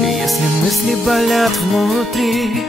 Если мысли болят внутри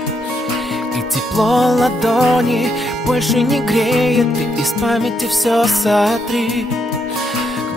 И тепло ладони больше не греет Ты из памяти все сотри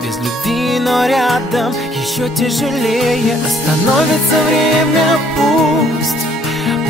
Без любви, но рядом еще тяжелее. Остановится время, пусть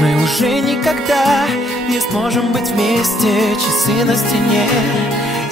Мы уже никогда не сможем быть вместе. Часы на стене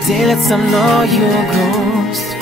делят со мною грусть.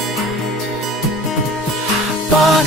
По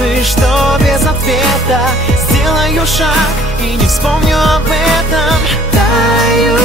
вопросы, что без ответа? Сделаю шаг и не вспомню об этом. Таю,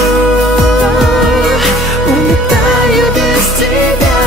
улетаю без тебя.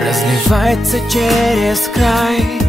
Разливается через край.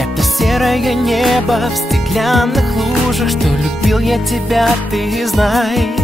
Это серое небо в стеклянных лужах. Что любил я тебя, ты знай.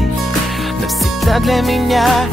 Навсегда для меня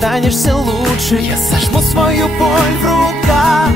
ты останешься лучше. Я сожму свою боль в руках.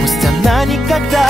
Пусть она никогда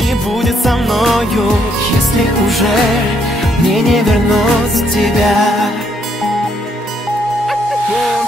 не будет со мною Если уже мне не вернуть тебя.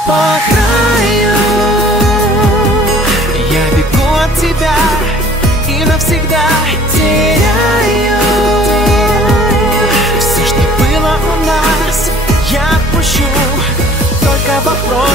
По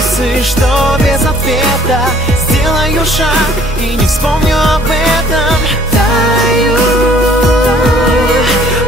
вопросы, что без ответа Сделаю шаг и не вспомню об этом Таю,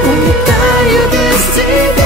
улетаю без тебя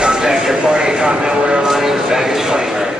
contact your party Continental Airlines baggage claimer.